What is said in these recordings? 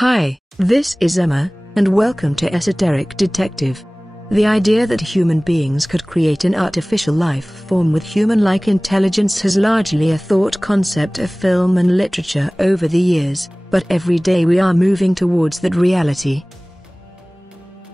Hi, this is Emma, and welcome to Esoteric Detective. The idea that human beings could create an artificial life form with human-like intelligence has largely a thought concept of film and literature over the years, but every day we are moving towards that reality.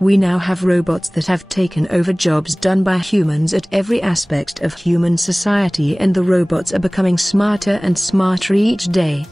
We now have robots that have taken over jobs done by humans at every aspect of human society and the robots are becoming smarter and smarter each day.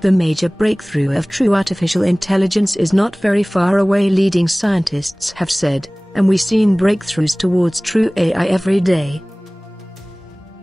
The major breakthrough of true artificial intelligence is not very far away leading scientists have said, and we've seen breakthroughs towards true AI every day.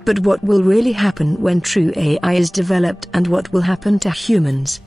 But what will really happen when true AI is developed and what will happen to humans?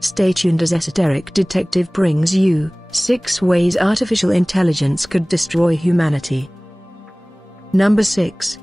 Stay tuned as Esoteric Detective brings you 6 Ways Artificial Intelligence Could Destroy Humanity. Number 6.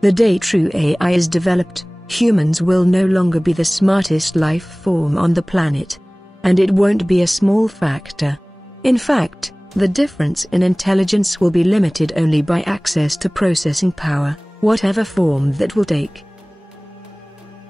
The day true AI is developed, humans will no longer be the smartest life form on the planet. And it won't be a small factor. In fact, the difference in intelligence will be limited only by access to processing power, whatever form that will take.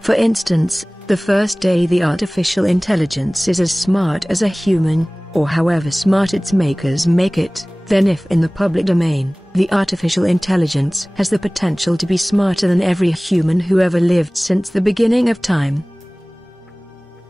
For instance, the first day the artificial intelligence is as smart as a human, or however smart its makers make it, then if in the public domain, the artificial intelligence has the potential to be smarter than every human who ever lived since the beginning of time.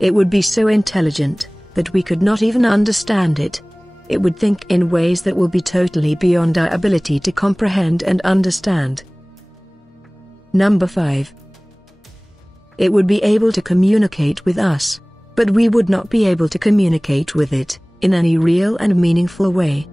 It would be so intelligent, that we could not even understand it. It would think in ways that will be totally beyond our ability to comprehend and understand. Number 5. It would be able to communicate with us, but we would not be able to communicate with it, in any real and meaningful way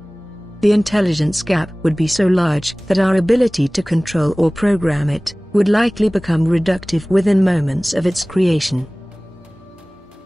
the intelligence gap would be so large that our ability to control or program it would likely become reductive within moments of its creation.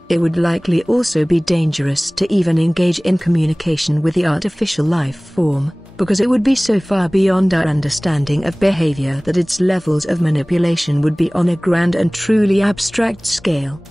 It would likely also be dangerous to even engage in communication with the artificial life form, because it would be so far beyond our understanding of behavior that its levels of manipulation would be on a grand and truly abstract scale.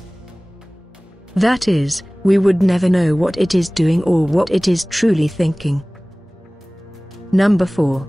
That is, we would never know what it is doing or what it is truly thinking. Number 4.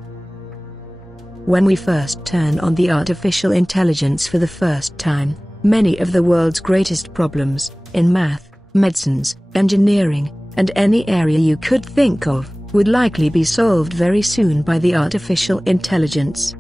When we first turn on the artificial intelligence for the first time, many of the world's greatest problems, in math, medicines, engineering, and any area you could think of, would likely be solved very soon by the artificial intelligence.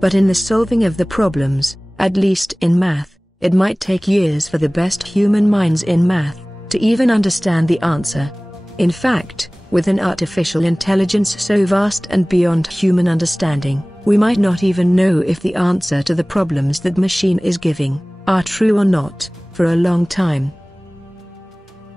But in the solving of the problems, at least in math, it might take years for the best human minds in math to even understand the answer. In fact, with an artificial intelligence so vast and beyond human understanding, we might not even know if the answer to the problems that machine is giving are true or not, for a long time.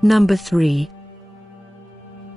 Number 3.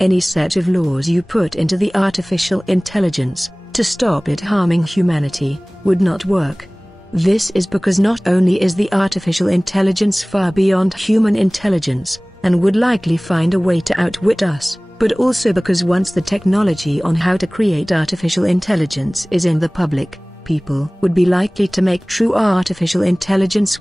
Any set of laws you put into the artificial intelligence to stop it harming humanity would not work. This is because not only is the artificial intelligence far beyond human intelligence, and would likely find a way to outwit us, but also because once the technology on how to create artificial intelligence is in the public, people would be likely to make true artificial intelligence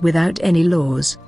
without any laws.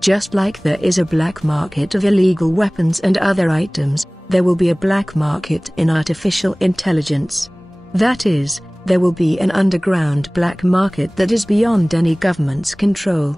Just like there is a black market of illegal weapons and other items, there will be a black market in artificial intelligence. That is, there will be an underground black market that is beyond any government's control.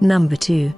Number 2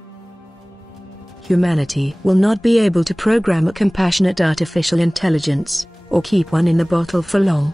humanity will not be able to program a compassionate artificial intelligence, or keep one in the bottle for long.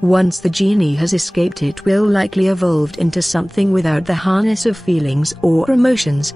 Once the genie has escaped it will likely evolve into something without the harness of feelings or emotions.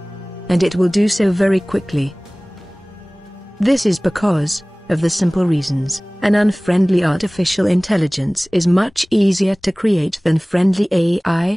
And it will do so very quickly. This is because, of the simple reasons, an unfriendly artificial intelligence is much easier to create than friendly AI.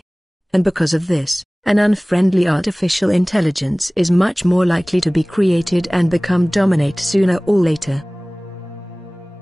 And because of this, an unfriendly artificial intelligence is much more likely to be created and become dominate sooner or later.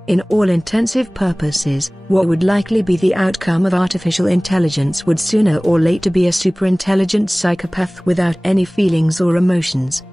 In all intensive purposes, what would likely be the outcome of artificial intelligence would sooner or later be a superintelligent psychopath without any feelings or emotions.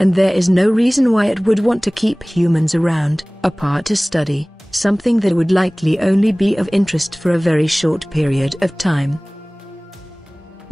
And there is no reason why it would want to keep humans around, apart to study, something that would likely only be of interest for a very short period of time.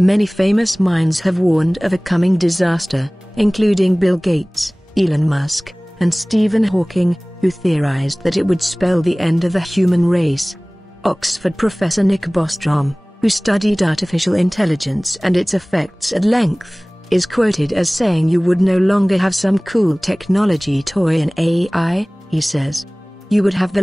Many famous minds have warned of a coming disaster, including Bill Gates, Elon Musk, and Stephen Hawking, who theorized that it would spell the end of the human race. Oxford professor Nick Bostrom, who studied artificial intelligence and its effects at length, is quoted as saying you would no longer have some cool technology toy in AI, he says. You would have the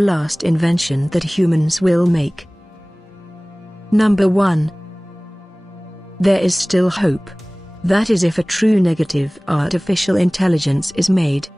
last invention that humans will make. Number 1. There is still hope. That is if a true negative artificial intelligence is made.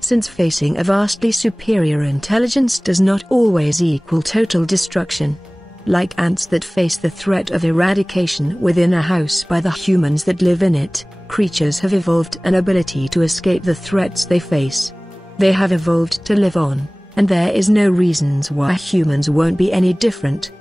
Since facing a vastly superior intelligence does not always equal total destruction. Like ants that face the threat of eradication within a house by the humans that live in it, creatures have evolved an ability to escape the threats they face. They have evolved to live on, and there is no reasons why humans won't be any different.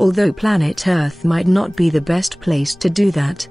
Although planet Earth might not be the best place to do that,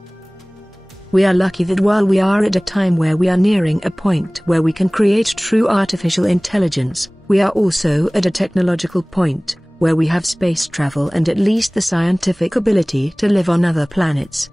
we are lucky that while we are at a time where we are nearing a point where we can create true artificial intelligence, we are also at a technological point where we have space travel and at least the scientific ability to live on other planets.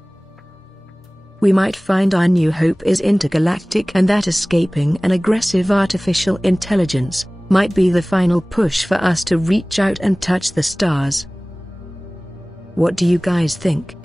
We might find our new hope is intergalactic and that escaping an aggressive artificial intelligence might be the final push for us to reach out and touch the stars. What do you guys think?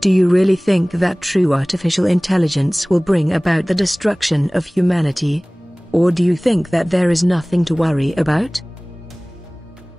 Do you really think that true artificial intelligence will bring about the destruction of humanity? Or do you think that there is nothing to worry about?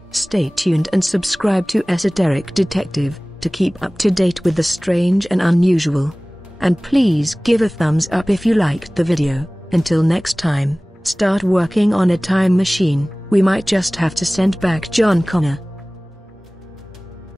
Stay tuned and subscribe to Esoteric Detective to keep up to date with the strange and unusual. And please give a thumbs up if you liked the video. Until next time, start working on a time machine. We might just have to send back John Connor.